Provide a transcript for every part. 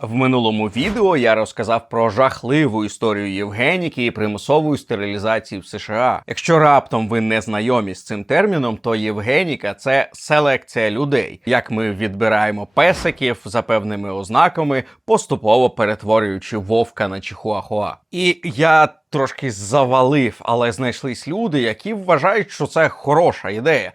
В минулому відео я розказав про жахливу історію Євгеніки і примусової стерилізації в США. Якщо раптом ви не знайомі з цим терміном, то Євгеніка це селекція людей, як ми відбираємо песиків за певними ознаками, поступово перетворюючи вовка на чихуахуа. І я трошки завалив, але знайшлись люди, які вважають, що це хороша ідея,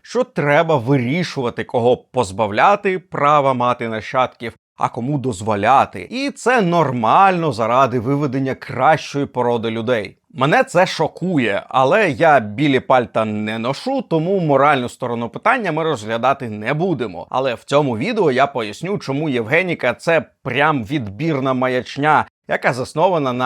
що треба вирішувати, кого позбавляти права мати нащадків а кому дозволяти. І це нормально заради виведення кращої породи людей. Мене це шокує, але я білі пальта не ношу, тому моральну сторону питання ми розглядати не будемо. Але в цьому відео я поясню, чому Євгеніка це прям відбірна маячня, яка заснована на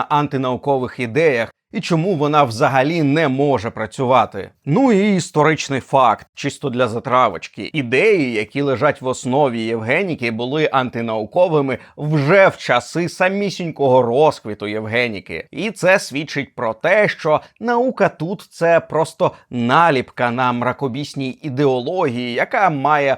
антинаукових ідеях, і чому вона взагалі не може працювати. Ну і історичний факт, чисто для затравочки. Ідеї, які лежать в основі Євгеніки, були антинауковими вже в часи самісінького розквіту Євгеніки. І це свідчить про те, що наука тут це просто наліпка на мракобісній ідеології, яка має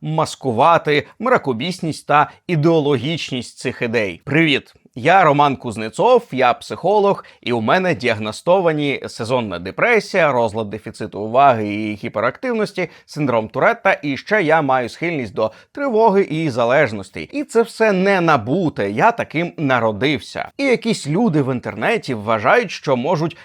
маскувати мракобісність та ідеологічність цих ідей. Привіт! Я Роман Кузнецов, я психолог, і у мене діагностовані сезонна депресія, розлад дефіциту уваги і гіперактивності, синдром Туретта, і ще я маю схильність до тривоги і залежності. І це все не набуте. Я таким народився. І якісь люди в інтернеті вважають, що можуть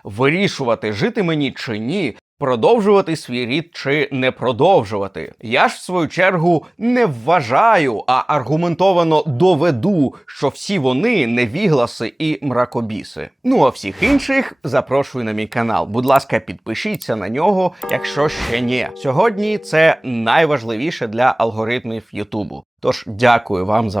вирішувати, жити мені чи ні, продовжувати свій рід чи не продовжувати. Я ж в свою чергу не вважаю, а аргументовано доведу, що всі вони невігласи і мракобіси. Ну а всіх інших запрошую на мій канал. Будь ласка, підпишіться на нього, якщо ще ні. Сьогодні це найважливіше для алгоритмів Ютубу. Тож дякую вам за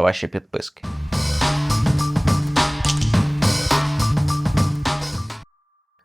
ваші підписки.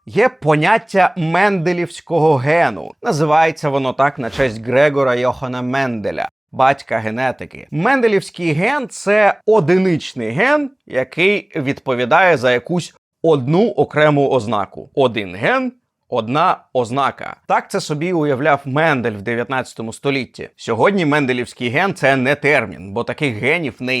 Є поняття менделівського гену. Називається воно так на честь Грегора Йохана Менделя. Батька генетики. Менделівський ген це одиничний ген, який відповідає за якусь одну окрему ознаку. Один ген. Одна ознака. Так це собі уявляв Мендель в 19 столітті. Сьогодні Менделівський ген це не термін, бо таких генів не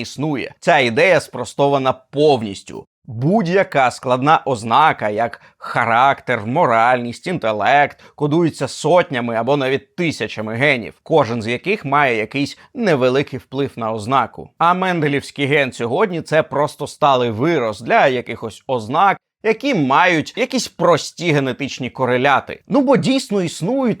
існує. Ця ідея спростована повністю. Будь-яка складна ознака, як характер, моральність, інтелект, кодується сотнями або навіть тисячами генів, кожен з яких має якийсь невеликий вплив на ознаку. А Менделівський ген сьогодні це просто сталий вирос для якихось ознак. Які мають якісь прості генетичні кореляти. Ну бо дійсно існують,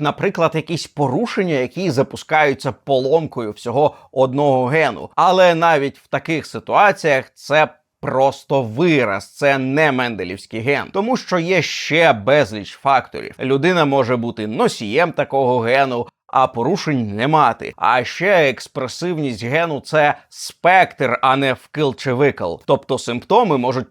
наприклад, якісь порушення, які запускаються поломкою всього одного гену. Але навіть в таких ситуаціях це просто вираз, це не менделівський ген, тому що є ще безліч факторів. Людина може бути носієм такого гену. А порушень не мати. А ще експресивність гену це спектр, а не вкил чи викил. Тобто симптоми можуть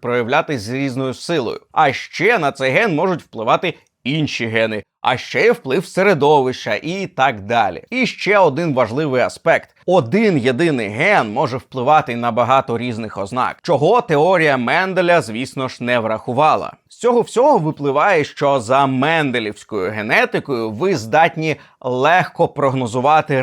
проявлятися з різною силою. А ще на цей ген можуть впливати інші гени, а ще є вплив середовища і так далі. І ще один важливий аспект: один єдиний ген може впливати на багато різних ознак, чого теорія Менделя, звісно ж, не врахувала. З цього всього випливає, що за менделівською генетикою ви здатні легко прогнозувати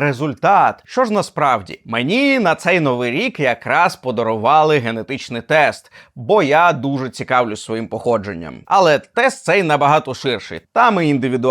результат. Що ж насправді мені на цей новий рік якраз подарували генетичний тест, бо я дуже цікавлюсь своїм походженням. Але тест цей набагато ширший. Там і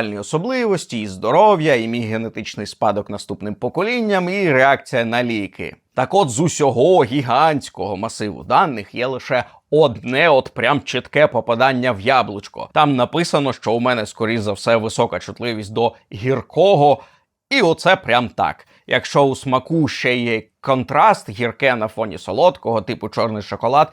індивідуальні особливості, і здоров'я, і мій генетичний спадок наступним поколінням, і реакція на ліки. Так от з усього гігантського масиву даних є лише одне, от прям чітке попадання в яблучко. Там написано, що у мене, скоріш за все, висока чутливість до гіркого, і оце прям так. Якщо у смаку ще є контраст гірке на фоні солодкого, типу чорний шоколад,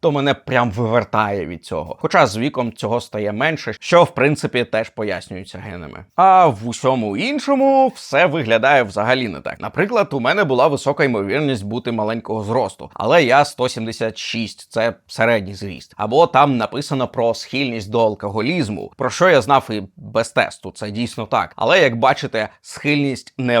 то мене прям вивертає від цього. Хоча з віком цього стає менше, що в принципі теж пояснюється генами. А в усьому іншому все виглядає взагалі не так. Наприклад, у мене була висока ймовірність бути маленького зросту, але я 176, це середній зріст. Або там написано про схильність до алкоголізму, про що я знав і без тесту. Це дійсно так. Але як бачите, схильність не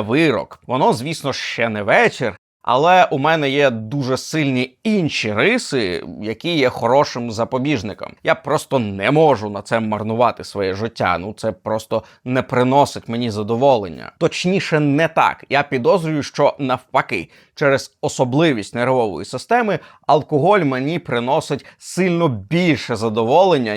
вирок. Воно, звісно, ще не вечір. Але у мене є дуже сильні інші риси, які є хорошим запобіжником. Я просто не можу на це марнувати своє життя. Ну це просто не приносить мені задоволення. Точніше, не так. Я підозрюю, що навпаки, через особливість нервової системи алкоголь мені приносить сильно більше задоволення,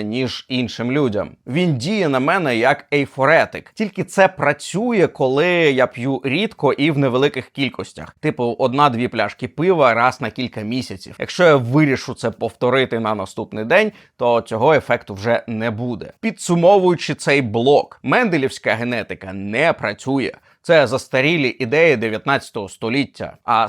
ніж іншим людям. Він діє на мене як ейфоретик, тільки це працює, коли я п'ю рідко і в невеликих кількостях, типу одна-дві пляшки пива раз на кілька місяців. Якщо я вирішу це повторити на наступний день, то цього ефекту вже не буде. Підсумовуючи цей блок, менделівська генетика не працює. Це застарілі ідеї 19 століття. А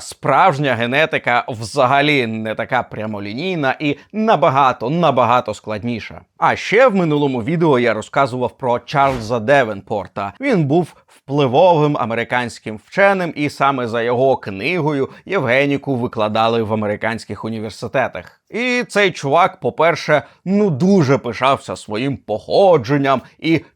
справжня генетика взагалі не така прямолінійна і набагато набагато складніша. А ще в минулому відео я розказував про Чарльза Девенпорта. Він був впливовим американським вченим, і саме за його книгою Євгеніку викладали в американських університетах. І цей чувак, по-перше, ну дуже пишався своїм походженням і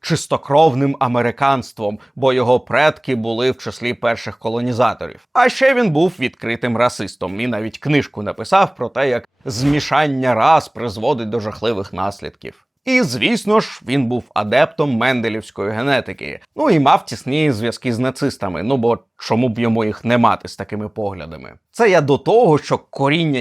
чистокровним американством, бо його предки були в числі перших колонізаторів. А ще він був відкритим расистом і навіть книжку написав про те, як змішання рас призводить до жахливих наслідків. І звісно ж, він був адептом менделівської генетики. Ну і мав тісні зв'язки з нацистами. Ну бо чому б йому їх не мати з такими поглядами? Це я до того, що коріння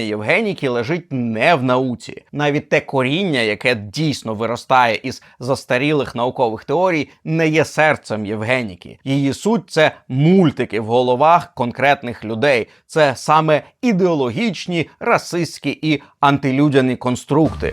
Євгеніки лежить не в науці. Навіть те коріння, яке дійсно виростає із застарілих наукових теорій, не є серцем Євгеніки. Її суть це мультики в головах конкретних людей. Це саме ідеологічні, расистські і антилюдяні конструкти.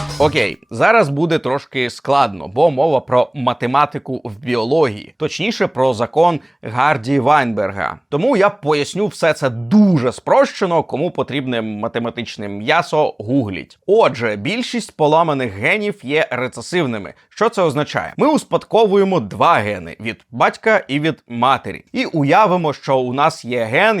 Окей, зараз буде трошки складно, бо мова про математику в біології, точніше про закон Гарді Вайнберга. Тому я поясню все це дуже спрощено, кому потрібне математичне м'ясо, гугліть. Отже, більшість поламаних генів є рецесивними. Що це означає? Ми успадковуємо два гени від батька і від матері, і уявимо, що у нас є ген,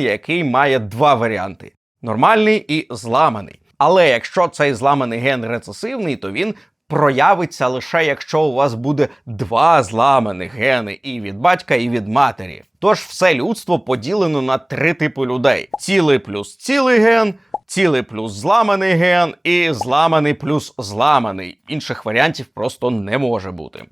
який має два варіанти: нормальний і зламаний. Але якщо цей зламаний ген рецесивний, то він проявиться лише якщо у вас буде два зламаних гени і від батька, і від матері. Тож все людство поділено на три типи людей: цілий плюс цілий ген, цілий плюс зламаний ген і зламаний плюс зламаний. Інших варіантів просто не може бути.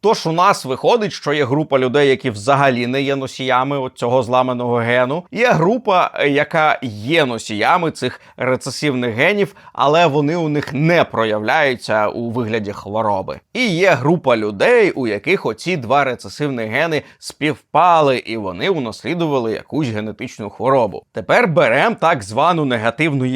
Тож у нас виходить, що є група людей, які взагалі не є носіями цього зламаного гену. Є група, яка є носіями цих рецесивних генів, але вони у них не проявляються у вигляді хвороби. І є група людей, у яких оці два рецесивні гени співпали, і вони унаслідували якусь генетичну хворобу. Тепер беремо так звану негативну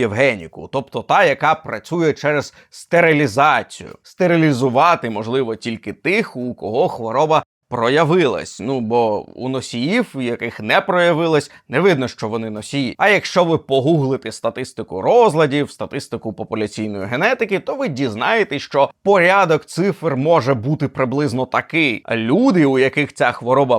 Євгеніку, тобто та, яка працює через стерилізацію. Стерилізувати можливо тільки тих, у кого хвороба. Проявилась, ну бо у носіїв, у яких не проявилась, не видно, що вони носії. А якщо ви погуглите статистику розладів, статистику популяційної генетики, то ви дізнаєтесь, що порядок цифр може бути приблизно такий. Люди, у яких ця хвороба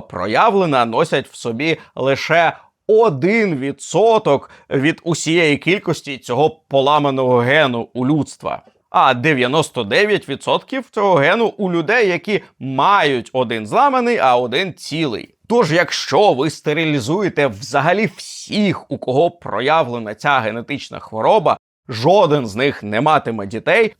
проявлена, носять в собі лише 1% від усієї кількості цього поламаного гену у людства. А 99% цього гену у людей, які мають один зламаний, а один цілий. Тож, якщо ви стерилізуєте взагалі всіх, у кого проявлена ця генетична хвороба, жоден з них не матиме дітей,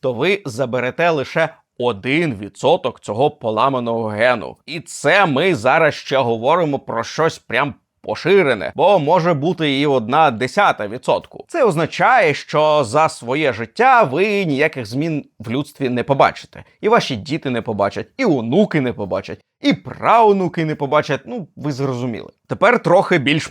то ви заберете лише 1% цього поламаного гену. І це ми зараз ще говоримо про щось прям поширене, бо може бути і одна десята відсотку. Це означає, що за своє життя ви ніяких змін в людстві не побачите, і ваші діти не побачать, і онуки не побачать, і правонуки не побачать. Ну, ви зрозуміли. Тепер трохи більш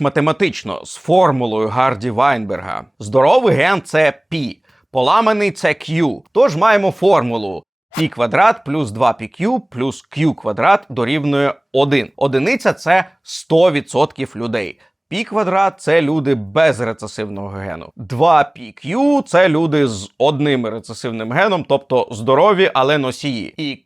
математично з формулою Гарді Вайнберга. Здоровий ген це пі. Поламаний це Q. Тож маємо формулу пі квадрат плюс 2pq плюс q квадрат дорівнює 1. Одиниця це 100% людей. Пі квадрат це люди без рецесивного гену. 2pq це люди з одним рецесивним геном, тобто здорові, але носії. І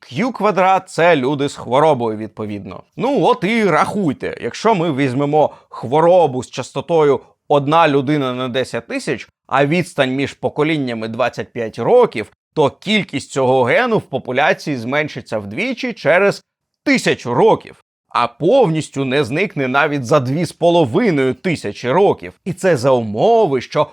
q квадрат це люди з хворобою, відповідно. Ну от і рахуйте, якщо ми візьмемо хворобу з частотою одна людина на 10 тисяч, а відстань між поколіннями 25 років, то кількість цього гену в популяції зменшиться вдвічі через тисячу років. а повністю не зникне навіть за дві з половиною тисячі років. І це за умови, що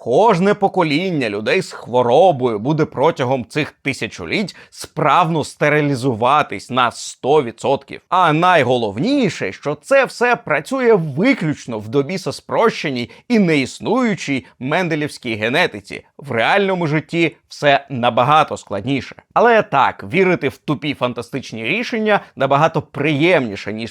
кожне покоління людей з хворобою буде протягом цих тисячоліть справно стерилізуватись на 100%. А найголовніше, що це все працює виключно в добіса спрощеній і неіснуючій менделівській генетиці. В реальному житті все набагато складніше. Але так, вірити в тупі фантастичні рішення набагато приємніше, ніж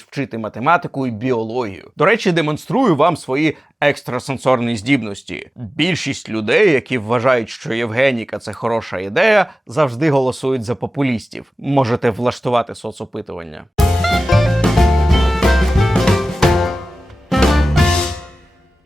вчити математику і біологію. До речі, демонструю вам свої екстрасенсорні здібності. Більшість людей, які вважають, що Євгеніка це хороша ідея, завжди голосують за популістів. Можете влаштувати соцопитування.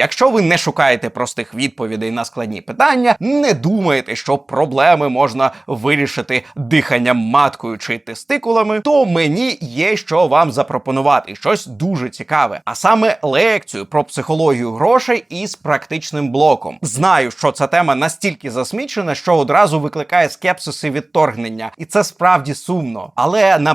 Якщо ви не шукаєте простих відповідей на складні питання, не думаєте, що проблеми можна вирішити диханням маткою чи тестикулами, то мені є що вам запропонувати щось дуже цікаве, а саме лекцію про психологію грошей із практичним блоком. Знаю, що ця тема настільки засмічена, що одразу викликає скепсис і відторгнення, і це справді сумно. Але на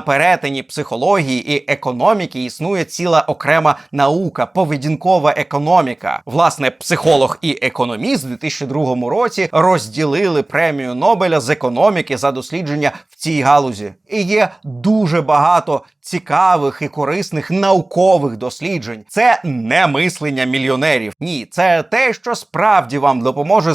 перетині психології і економіки існує ціла окрема наука, поведінкова економіка. Власне, психолог і економіст у 2002 році розділили премію Нобеля з економіки за дослідження в цій галузі. І є дуже багато цікавих і корисних наукових досліджень. Це не мислення мільйонерів. Ні, це те, що справді вам допоможе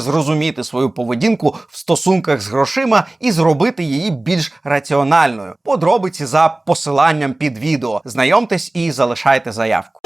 зрозуміти свою поведінку в стосунках з грошима і зробити її більш раціональною. Подробиці за посиланням під відео. Знайомтесь і залишайте заявку.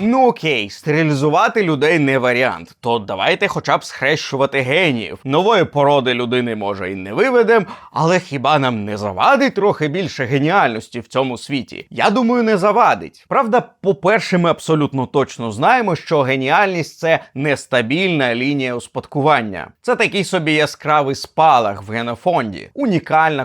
Ну окей, стерилізувати людей не варіант. То давайте хоча б схрещувати геніїв. Нової породи людини може і не виведем, але хіба нам не завадить трохи більше геніальності в цьому світі? Я думаю, не завадить. Правда, по-перше, ми абсолютно точно знаємо, що геніальність це нестабільна лінія успадкування. Це такий собі яскравий спалах в генофонді, унікальна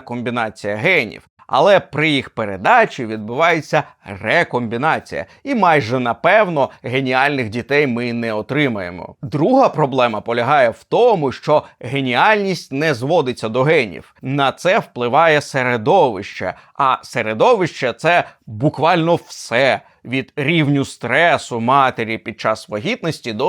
комбінація генів. Але при їх передачі відбувається рекомбінація, і майже напевно геніальних дітей ми не отримаємо. Друга проблема полягає в тому, що геніальність не зводиться до генів. На це впливає середовище, а середовище це буквально все від рівню стресу матері під час вагітності до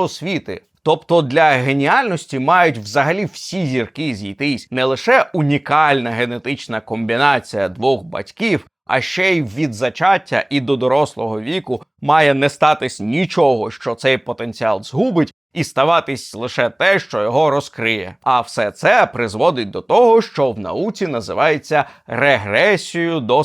освіти. Тобто для геніальності мають взагалі всі зірки зійтись. Не лише унікальна генетична комбінація двох батьків, а ще й від зачаття і до дорослого віку має не статись нічого, що цей потенціал згубить, і ставатись лише те, що його розкриє. А все це призводить до того, що в науці називається регресією до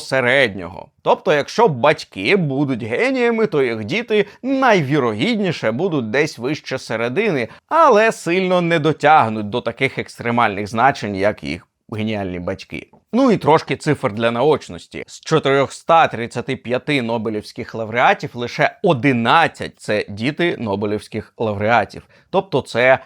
середнього. Тобто, якщо батьки будуть геніями, то їх діти найвірогідніше будуть десь вище середини, але сильно не дотягнуть до таких екстремальних значень, як їх геніальні батьки. Ну і трошки цифр для наочності. З 435 Нобелівських лауреатів лише 11 – це діти Нобелівських лауреатів. Тобто це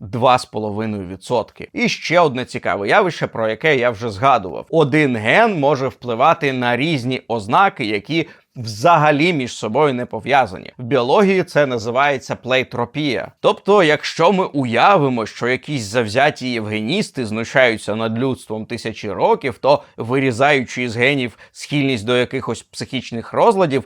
2,5%. І ще одне цікаве явище, про яке я вже згадував: один ген може впливати на різні ознаки, які взагалі між собою не пов'язані. В біології це називається плейтропія. Тобто, якщо ми уявимо, що якісь завзяті євгеністи знущаються над людством тисячі років, то вирізаючи із генів схильність до якихось психічних розладів,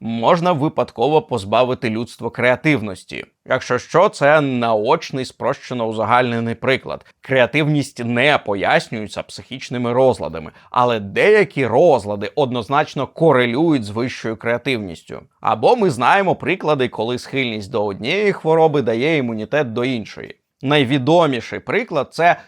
можна випадково позбавити людство креативності. Якщо що, це наочний спрощено узагальнений приклад. Креативність не пояснюється психічними розладами, але деякі розлади однозначно корелюють з вищою креативністю. Або ми знаємо приклади, коли схильність до однієї хвороби дає імунітет до іншої. Найвідоміший приклад це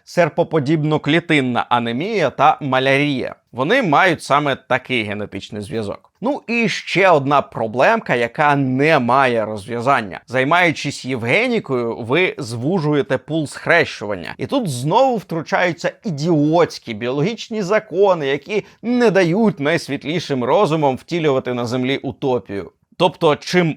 серпоподібно-клітинна анемія та малярія. Вони мають саме такий генетичний зв'язок. Ну і ще одна проблемка, яка не має розв'язання. Займаючись Євгенікою, ви звужуєте пул схрещування. І тут знову втручаються ідіотські біологічні закони, які не дають найсвітлішим розумом втілювати на землі утопію. Тобто, чим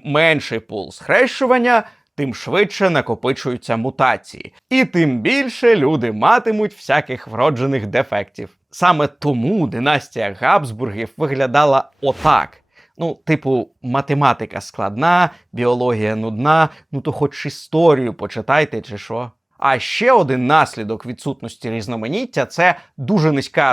менший пул схрещування, тим швидше накопичуються мутації, і тим більше люди матимуть всяких вроджених дефектів. Саме тому династія Габсбургів виглядала отак. Ну, типу, математика складна, біологія нудна, ну то хоч історію почитайте чи що. А ще один наслідок відсутності різноманіття це дуже низька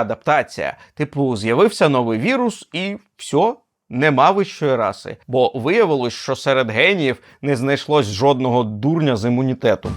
адаптація. Типу, з'явився новий вірус і все. Нема вищої раси, бо виявилось, що серед геніїв не знайшлось жодного дурня з імунітетом.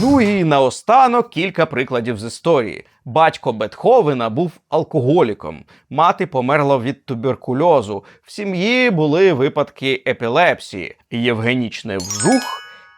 Ну і наостанок кілька прикладів з історії. Батько Бетховена був алкоголіком, мати померла від туберкульозу. В сім'ї були випадки епілепсії, євгенічний вжух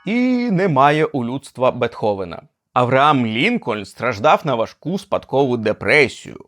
і немає у людства Бетховена. Авраам Лінкольн страждав на важку спадкову депресію.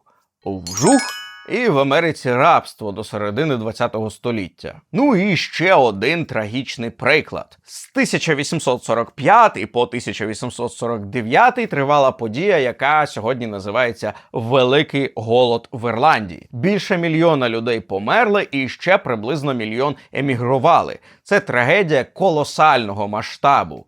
Вжух і в Америці рабство до середини ХХ століття. Ну і ще один трагічний приклад. З 1845 по 1849 тривала подія, яка сьогодні називається Великий голод в Ірландії. Більше мільйона людей померли, і ще приблизно мільйон емігрували. Це трагедія колосального масштабу.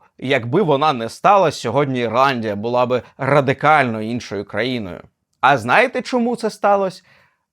Якби вона не сталася, сьогодні Ірландія була би радикально іншою країною. А знаєте, чому це сталося?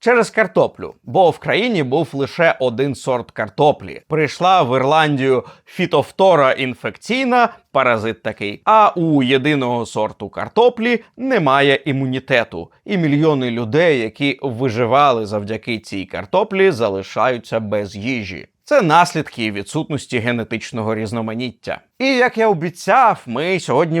Через картоплю, бо в країні був лише один сорт картоплі. Прийшла в Ірландію фітофтора інфекційна, паразит такий. А у єдиного сорту картоплі немає імунітету, і мільйони людей, які виживали завдяки цій картоплі, залишаються без їжі. Це наслідки відсутності генетичного різноманіття. І як я обіцяв, ми сьогодні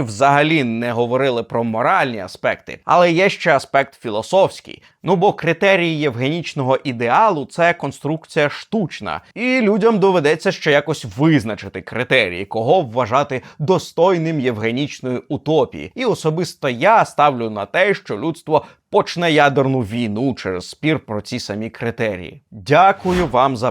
взагалі не говорили про моральні аспекти, але є ще аспект філософський. Ну бо критерії євгенічного ідеалу це конструкція штучна, і людям доведеться ще якось визначити критерії, кого вважати достойним євгенічної утопії. І особисто я ставлю на те, що людство почне ядерну війну через спір про ці самі критерії. Дякую вам за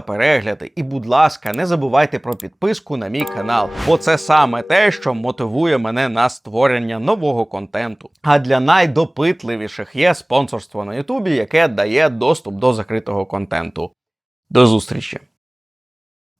перегляди, і, будь ласка, не забувайте про підписку на мій канал, бо це саме те, що мотивує мене на створення нового контенту. А для найдопитливіших є спонсорство на Ютубі, яке дає доступ до закритого контенту. До зустрічі!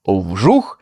Вжух